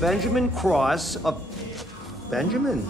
Benjamin Cross of Benjamin,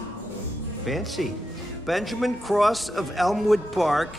fancy. Benjamin Cross of Elmwood Park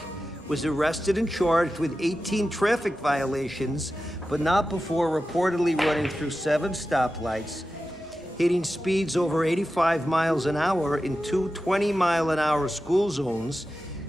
was arrested and charged with 18 traffic violations, but not before reportedly running through seven stoplights, hitting speeds over 85 miles an hour in two 20 mile an hour school zones,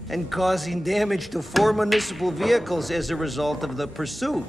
and causing damage to four municipal vehicles as a result of the pursuit.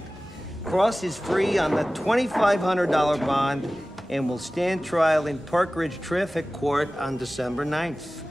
Cross is free on the $2,500 bond and will stand trial in Park Ridge Traffic Court on December 9th.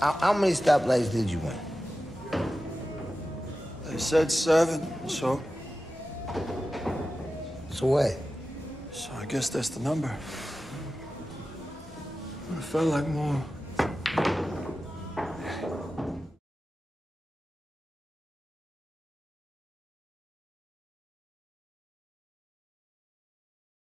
How, how many stoplights did you win? They said seven, so So what? so I guess that's the number. But it felt like more.